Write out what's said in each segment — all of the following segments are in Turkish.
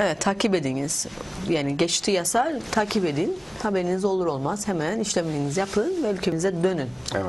Evet takip ediniz. Yani geçti yasa takip edin. Haberiniz olur olmaz hemen işlemlerinizi yapın ve ülkemize dönün. Evet.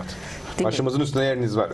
mi? Başımızın üstünde yeriniz var.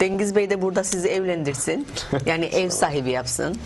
Dengiz Bey de burada sizi evlendirsin. Yani ev sahibi yapsın.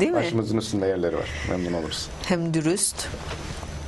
Değil mi? Başımızın üstünde yerleri var. Memnun oluruz. Hem dürüst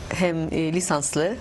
hem e, lisanslı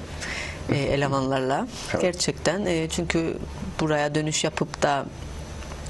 e, elemanlarla. Evet. Gerçekten e, çünkü buraya dönüş yapıp da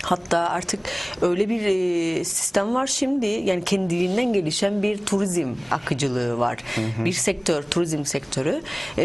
Hatta artık öyle bir e, sistem var şimdi yani kendiliğinden gelişen bir turizm akıcılığı var. Bir sektör, turizm sektörü. E,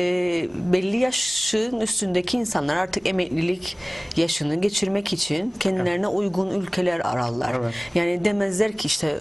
belli yaşın üstündeki insanlar artık emeklilik yaşını geçirmek için kendilerine uygun ülkeler ararlar. Evet. Yani demezler ki işte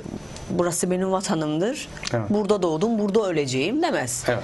burası benim vatanımdır. Evet. Burada doğdum, burada öleceğim demez. Evet.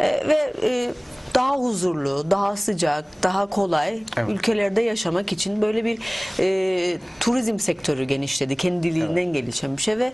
E, ve e, daha huzurlu, daha sıcak, daha kolay Evet. ülkelerde yaşamak için böyle bir e, turizm sektörü genişledi. Kendiliğinden gelişen bir şey ve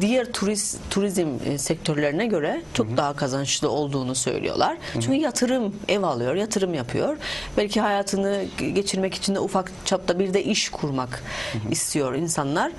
diğer turist turizm e, sektörlerine göre çok daha kazançlı olduğunu söylüyorlar. Çünkü yatırım ev alıyor, yatırım yapıyor. Belki hayatını geçirmek için de ufak çapta bir de iş kurmak istiyor insanlar.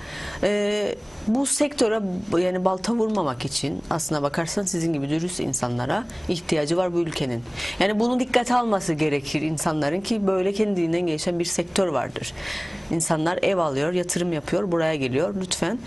E, bu sektöre yani balta vurmamak için aslına bakarsan sizin gibi dürüst insanlara ihtiyacı var bu ülkenin. Yani bunu dikkate alması gerekir insanların ki böyle kendiliğinden gelişen bir sektör vardır. İnsanlar ev alıyor, yatırım yapıyor, buraya geliyor. Lütfen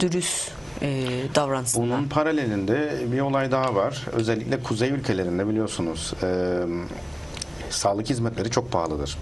dürüst e, davransınlar. Bunun paralelinde bir olay daha var. Özellikle kuzey ülkelerinde biliyorsunuz e, sağlık hizmetleri çok pahalıdır.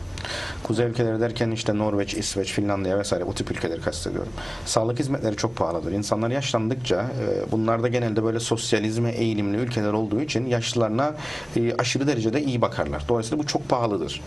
Kuzey ülkeleri derken işte Norveç, İsveç, Finlandiya vesaire bu tip ülkeleri kastediyorum. Sağlık hizmetleri çok pahalıdır. İnsanlar yaşlandıkça e, bunlarda genelde böyle sosyalizme eğilimli ülkeler olduğu için yaşlılarına e, aşırı derecede iyi bakarlar. Dolayısıyla bu çok pahalıdır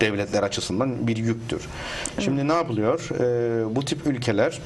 devletler açısından bir yüktür. Şimdi ne yapılıyor? E, bu tip ülkeler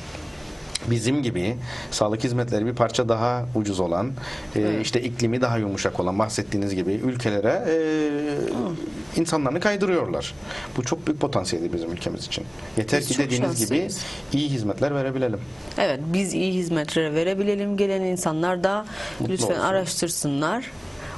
bizim gibi sağlık hizmetleri bir parça daha ucuz olan, e, işte iklimi daha yumuşak olan bahsettiğiniz gibi ülkelere e, insanlarını kaydırıyorlar. Bu çok büyük potansiyeli bizim ülkemiz için. Yeter Biz ki çok dediğiniz gibi iyi hizmetler verebilelim. Evet, biz iyi hizmetleri verebilelim. Gelen insanlar da Mutlu lütfen olsun. araştırsınlar.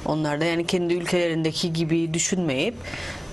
Onlar da yani kendi ülkelerindeki gibi düşünmeyip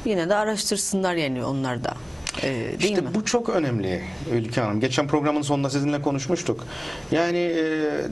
yine de araştırsınlar yani onlar da. Ee, değil İşte mi? bu çok önemli Ülke Hanım. Geçen programın sonunda sizinle konuşmuştuk. Yani e,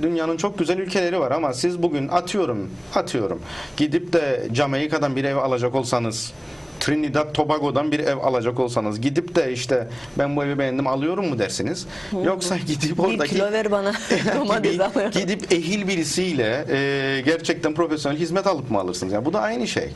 dünyanın çok güzel ülkeleri var ama siz bugün atıyorum, atıyorum. Gidip de Jamaika'dan bir ev alacak olsanız Trinidad Tobago'dan bir ev alacak olsanız gidip de işte ben bu evi beğendim alıyorum mu dersiniz? Yoksa gidip bir oradaki kilo ver bana domates alıyorum. gidip ehil birisiyle e, gerçekten profesyonel hizmet alıp mı alırsınız? Yani bu da aynı şey.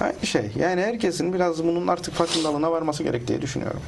Aynı şey. Yani herkesin biraz bunun artık farkındalığına varması gerek diye düşünüyorum.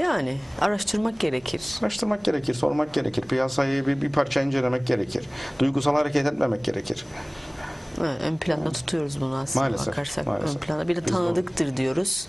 Yani araştırmak gerekir. Araştırmak gerekir, sormak gerekir. Piyasayı bir, bir parça incelemek gerekir. Duygusal hareket etmemek gerekir. Evet, ön planda tutuyoruz bunu aslında Maalesef, bakarsak. maalesef. Ön planda. Bir de Biz tanıdıktır diyoruz.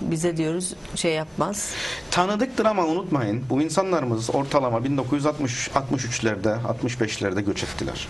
Bize diyoruz şey yapmaz. Tanıdıktır ama unutmayın bu insanlarımız ortalama 1963'lerde 65'lerde göç ettiler.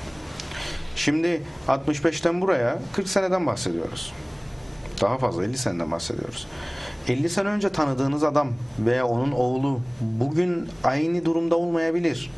Şimdi 65'ten buraya 40 seneden bahsediyoruz. Daha fazla 50 seneden bahsediyoruz. 50 sene önce tanıdığınız adam veya onun oğlu bugün aynı durumda olmayabilir.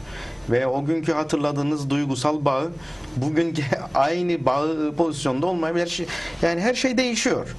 Ve o günkü hatırladığınız duygusal bağı bugün aynı bağı pozisyonda olmayabilir. Şey- Yani her şey değişiyor.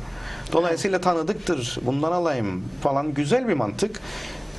Dolayısıyla tanıdıktır. Bundan alayım falan güzel bir mantık.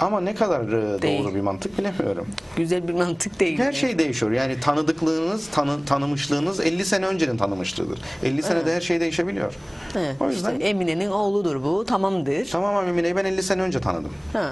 Ama ne kadar e, Değil. doğru bir mantık bilemiyorum. Güzel bir mantık değil. Her şey değişiyor. Yani tanıdıklığınız, tanı, tanımışlığınız 50 sene öncenin tanımışlığıdır. 50 senede her şey değişebiliyor. Evet, O yüzden işte Emine'nin oğludur bu. Tamamdır. tamam abi Mine'yi ben 50 sene önce tanıdım. Ha.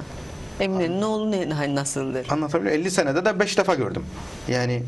Emine'nin oğlu ne, nasıldır? Anlatabiliyor muyum? 50 senede de 5 defa gördüm. Yani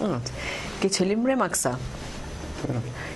Evet. Geçelim Remax'a.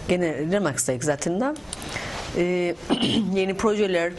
Gene Remax'tayız zaten de. Ee, yeni projeler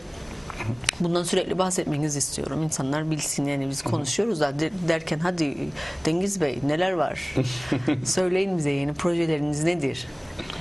bundan sürekli bahsetmenizi istiyorum. İnsanlar bilsin yani biz konuşuyoruz da de- derken hadi Dengiz Bey neler var? Söyleyin bize yeni projeleriniz nedir?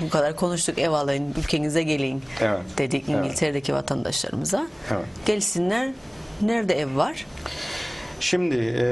Bu kadar konuştuk ev alın, ülkenize gelin Evet, dedik evet. İngiltere'deki vatandaşlarımıza. Evet. Gelsinler. Nerede ev var? Şimdi e,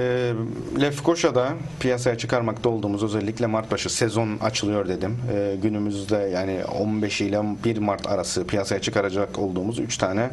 Lefkoşa'da piyasaya çıkarmakta olduğumuz özellikle Mart başı sezon açılıyor dedim. E, günümüzde yani 15 ile 1 Mart arası piyasaya çıkaracak olduğumuz 3 tane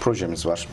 projemiz var.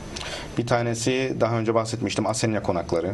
Bir tanesi daha önce bahsetmiştim Asenya konakları.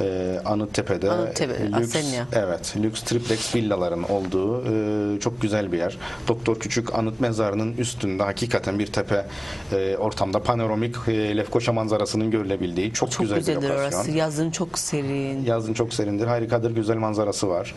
E, Anıttepe'de Anıttepe, lüks, Asenya. Evet, lüks triplex villaların olduğu e, çok güzel bir yer. Doktor Küçük Anıt Mezarı'nın üstünde hakikaten bir tepe e, ortamda panoramik e, Lefkoşa manzarasının görülebildiği çok, Çok güzel bir Burası yazın çok serin. Yazın çok serindir. Harikadır. Güzel manzarası var.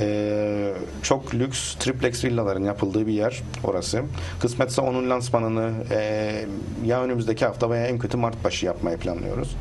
Ee, çok lüks triplex villaların yapıldığı bir yer orası. Kısmetse onun lansmanını e, ya önümüzdeki hafta veya en kötü Mart başı yapmayı planlıyoruz.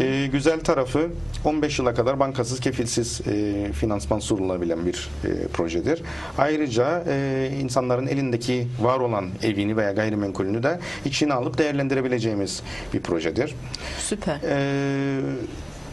Ee, güzel tarafı 15 yıla kadar bankasız kefilsiz e, finansman sunulabilen bir e, projedir. Ayrıca e, insanların elindeki var olan evini veya gayrimenkulünü de içine alıp değerlendirebileceğimiz bir projedir. Süper. Ee,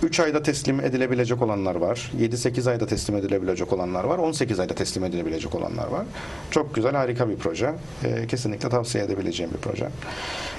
3 ayda teslim edilebilecek olanlar var. 7-8 ayda teslim edilebilecek olanlar var. 18 ayda teslim edilebilecek olanlar var. Çok güzel, harika bir proje. Ee, kesinlikle tavsiye edebileceğim bir proje.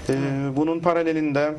Ee, bunun paralelinde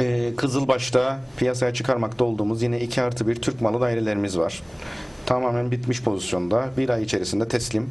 e, Kızılbaş'ta piyasaya çıkarmakta olduğumuz yine 2 artı 1 Türk malı dairelerimiz var. Tamamen bitmiş pozisyonda. Bir ay içerisinde teslim.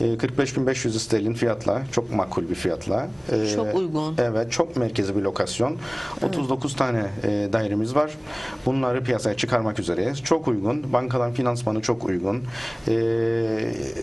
Ee, 45.500 sterlin fiyatla, çok makul bir fiyatla. Ee, Çok uygun. Evet, çok merkezi bir lokasyon. 39 tane e, dairemiz var. Bunları piyasaya çıkarmak üzereyiz. Çok uygun. Bankadan finansmanı çok uygun. Ee,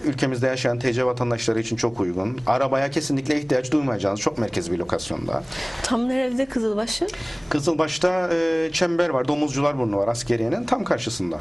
ülkemizde yaşayan TC vatandaşları için çok uygun. Arabaya kesinlikle ihtiyaç duymayacağınız çok merkezi bir lokasyonda. Tam nerede Kızılbaşı? Kızılbaş'ta e, çember var, domuzcular burnu var askeriyenin tam karşısında.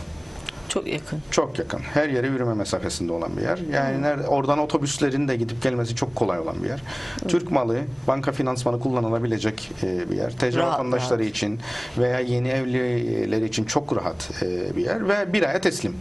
Çok yakın. Çok yakın. Her yere yürüme mesafesinde olan bir yer. Yani nerede, oradan otobüslerin de gidip gelmesi çok kolay olan bir yer. Türk malı, banka finansmanı kullanılabilecek e, bir yer. TC vatandaşları rahat. için veya yeni evliler için çok rahat e, bir yer ve bir aya teslim.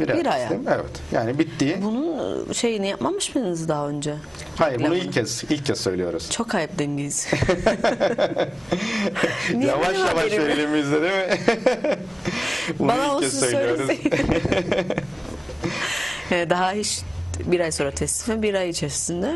Bir Bir aya. teslim. Evet. Yani bitti. Bunun şeyini yapmamış mıydınız daha önce? Hayır, bunu ilk kez ilk kez söylüyoruz. Çok ayıp Dengiz. Yavaş yavaş elimizde değil mi? bunu Bana ilk olsun kez söylüyoruz. Yani Daha hiç bir ay sonra teslim ve bir ay içerisinde.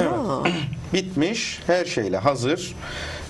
Bravo. bitmiş, her şeyle hazır.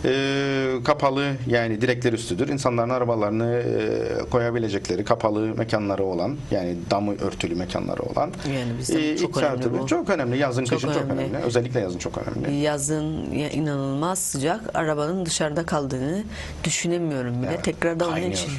Ee, kapalı yani direkler üstüdür. İnsanların arabalarını e, koyabilecekleri kapalı mekanları olan yani damı örtülü mekanları olan. Yani bizde Ee, çok ilk saati önemli bu. Çok önemli. Yazın Çok kışın çok önemli. önemli. Özellikle yazın çok önemli. Yazın ya inanılmaz sıcak. Arabanın dışarıda kaldığını düşünemiyorum bile. Evet, Tekrardan onun için.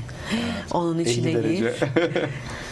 Onun 50 içine derece. gir.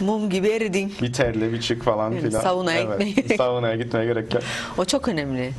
Mum gibi eridin. bir terle bir çık falan Yani filan. saunaya gitmeye gerek- Saunaya gitmeye gerek yok. O çok önemli.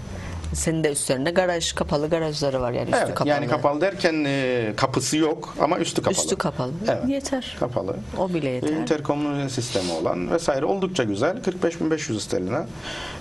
Senin de üstlerinde garaj, kapalı garajları var yani üstü Evet, kapalı. yani kapalı derken e, kapısı yok ama üstü kapalı. Üstü kapalı. Evet. Yeter. Kapalı. O bile yeter. Interkom sistemi olan vesaire oldukça güzel. 45.500 sterline.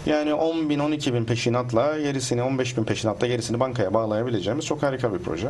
Yani 10 bin 12 bin peşinatla gerisini 15 bin peşinatla gerisini bankaya bağlayabileceğimiz çok harika bir proje.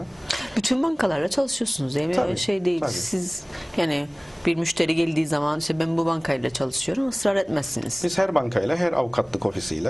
Bütün bankalarla çalışıyorsunuz değil mi? Tabii, şey değil. tabii. Siz yani bir müşteri geldiği zaman işte ben bu bankayla çalışıyorum ısrar etmezsiniz. Biz her bankayla her avukatlık ofisiyle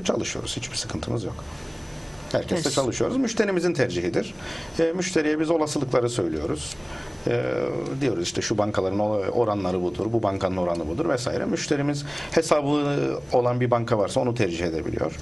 e, çalışıyoruz. Hiçbir sıkıntımız yok. Herkesle Evet. çalışıyoruz. Müşterimizin tercihidir. E, müşteriye biz olasılıkları söylüyoruz. E, diyoruz işte şu bankaların oranları budur, bu bankanın oranı budur vesaire. Müşterimiz hesabı olan bir banka varsa onu tercih edebiliyor.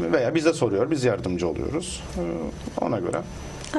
Veya bize soruyor, biz yardımcı oluyoruz. E, ona göre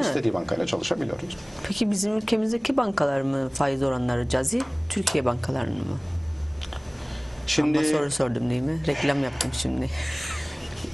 istediği bankayla çalışabiliyoruz. Peki bizim ülkemizdeki bankalar mı faiz oranları cazip, Türkiye bankalarının mı? Şimdi Ama soru sordum değil mi? Reklam yaptım şimdi.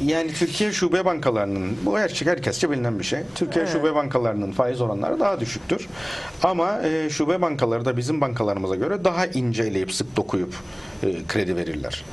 Yani Türkiye şube bankalarının bu her şey herkesçe bilinen bir şey. Türkiye şube bankalarının faiz oranları daha düşüktür. Ama e, şube bankaları da bizim bankalarımıza göre daha inceleyip sık dokuyup kredi verirler.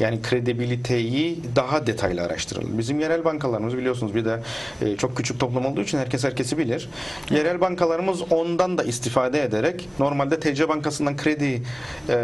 Yani kredibiliteyi daha detaylı araştırırlar. Bizim yerel bankalarımız biliyorsunuz bir de e, çok küçük toplum olduğu için herkes herkesi bilir. Yerel bankalarımız ondan da istifade ederek normalde TC bankasından kredi e,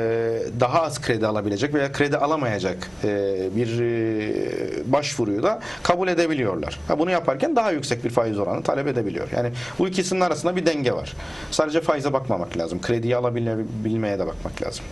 daha az kredi alabilecek veya kredi alamayacak e, bir e, başvuruyu da kabul edebiliyorlar. Bunu yaparken daha yüksek bir faiz oranı talep edebiliyor. Yani bu ikisinin arasında bir denge var. Sadece faize bakmamak lazım. Krediyi alabilmeye de bakmak lazım.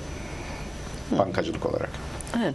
Bankacılık olarak. Evet.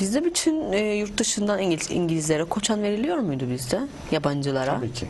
Bizde bütün e, yurt dışından İngiliz, İngilizlere koçan veriliyor muydu bizde? Yabancılara. Tabii ki.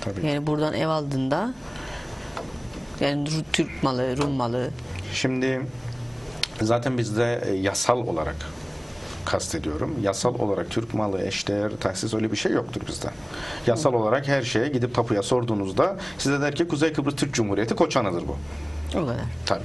Tabii ki. Yani buradan ev aldığında yani Türk malı, Rum malı. Şimdi zaten bizde e, yasal olarak kastediyorum. Yasal olarak Türk malı, eşdeğer, tahsis öyle bir şey yoktur bizde. Yasal olarak her şeye gidip tapuya sorduğunuzda size der ki Kuzey Kıbrıs Türk Cumhuriyeti koçanıdır bu. O kadar. Tabii.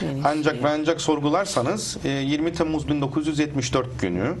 Yani Ancak şey- ve ancak sorgularsanız e, 20 Temmuz 1974 günü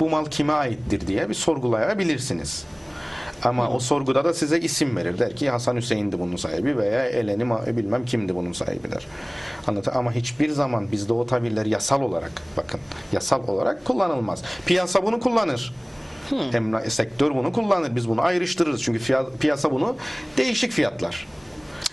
bu mal kime aittir diye bir sorgulayabilirsiniz. Ama o sorguda da size isim verir. Der ki Hasan Hüseyin'di bunun sahibi veya Eleni ma- bilmem kimdi bunun sahibi der. Anlatı ama hiçbir zaman bizde o tabirler yasal olarak bakın yasal olarak kullanılmaz. Piyasa bunu kullanır. Emlak sektör bunu kullanır. Biz bunu ayrıştırırız. Çünkü fiya- piyasa bunu değişik fiyatlar.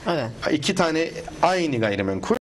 Evet. İki tane aynı gayrimenkul